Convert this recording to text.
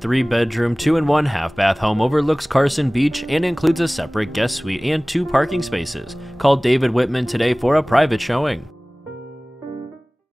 three bedroom, two and one half bath home overlooks Carson Beach and includes a separate guest suite and two parking spaces. Call David Whitman today for a private showing.